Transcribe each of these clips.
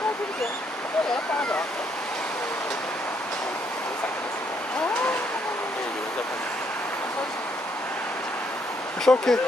高中前都有发的。哦。It's okay.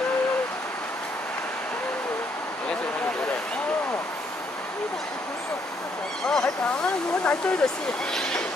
哦，喺度啊！我大堆律師，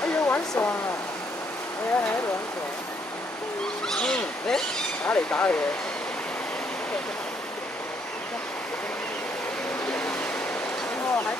哎呀玩傻啊！係啊，喺度玩傻。嗯，你打嚟打去嘅。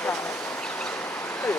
哦，喺度。哎呦！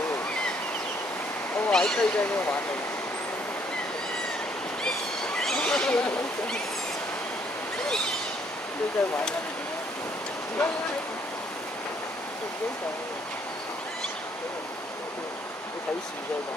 我話喺堆啫，呢個玩你。堆堆玩。你睇樹啫嘛。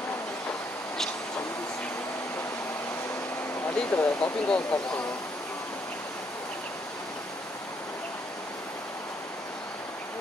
啊！呢度係嗰邊嗰個角度。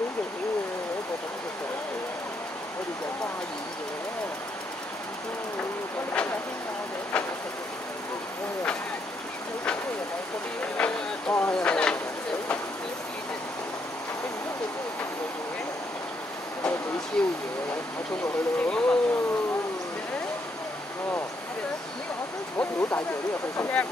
miếng thì hiểu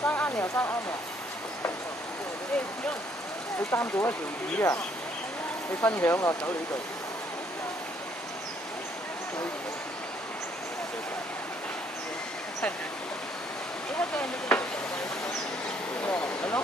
生啱苗，生啱苗。你担到一条鱼啊！你分享啊，走你度。哦，系咯，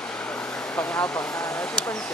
瞓下瞓下有啲分享。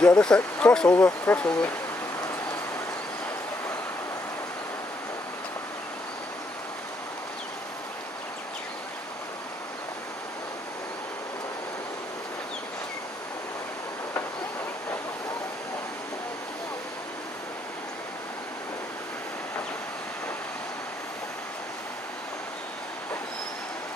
The other side, crossover, crossover.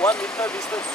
One meter business.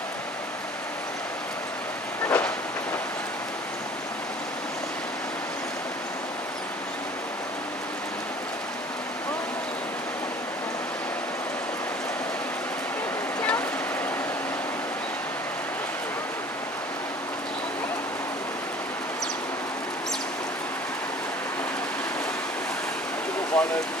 wanted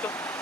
좀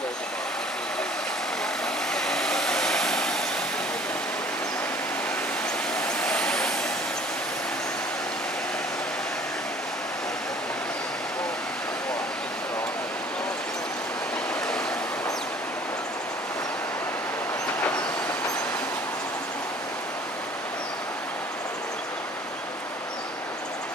Reservoir.